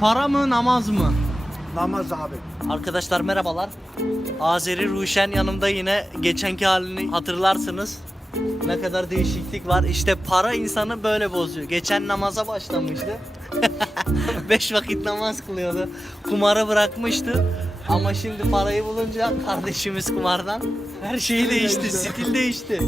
Para mı namaz mı? Namaz abi. Arkadaşlar merhabalar. Azeri Ruşen yanımda yine geçenki halini hatırlarsınız. Ne kadar değişiklik var. İşte para insanı böyle bozuyor. Geçen namaza başlamıştı. Beş vakit namaz kılıyordu. Kumarı bırakmıştı. Ama şimdi parayı bulunca kardeşimiz kumardan her şeyi değişti. Stil değişti.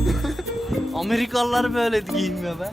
Amerikalılar böyle giyinmiyor be.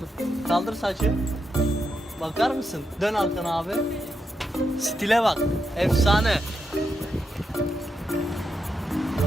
Kaldır saçı. Bakar mısın? Dön arkana abi. Stile bak. Efsane.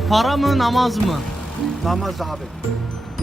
Para mı namaz mı? Namaz abi.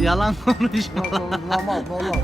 Yalan konuşma. namaz valla.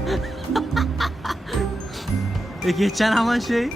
E geçen ama şey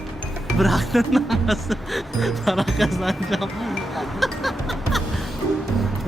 bıraktın namazı. Para kazanacağım.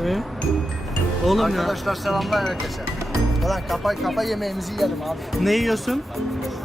E? Oğlum ya. Arkadaşlar selamlar herkese. Ulan kapa kapa yemeğimizi yiyelim abi. Ne yiyorsun?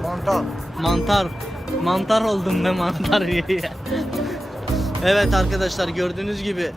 Mantar. Mantar. Mantar oldum be mantar ye. Evet arkadaşlar gördüğünüz gibi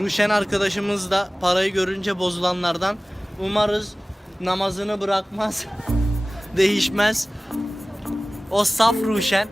Ruşen arkadaşımız da parayı görünce bozulanlardan. Umarız namazını bırakmaz. değişmez. O saf Ruşen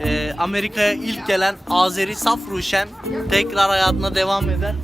e, Amerika'ya ilk gelen Azeri saf Ruşen tekrar hayatına devam eder.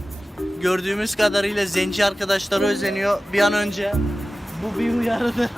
Gördüğümüz kadarıyla zenci arkadaşları özeniyor. Bir an önce bu bir uyarıdır.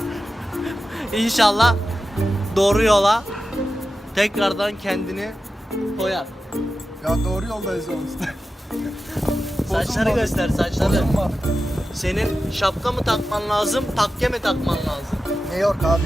İnşallah doğru yola tekrardan kendini koyar. Ya doğru yoldayız sonuçta. Saçları Bozulmadı. göster saçları. Bozulmadı. Senin şapka mı takman lazım, takke mi takman lazım? New York abi.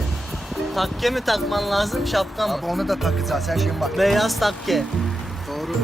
Takke mi takman lazım, şapka mı? Abi onu da takacağız. Her şeyin bak. Beyaz takke. Doğru.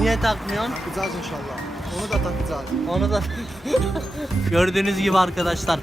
Niye takmıyorsun? Takacağız inşallah. Onu da takacağız. Onu da gördüğünüz gibi arkadaşlar.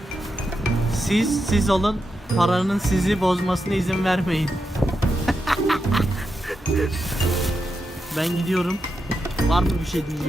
Siz siz olun. Paranın sizi bozmasına izin vermeyin. Ben gidiyorum. Var mı bir şey diyeceğim?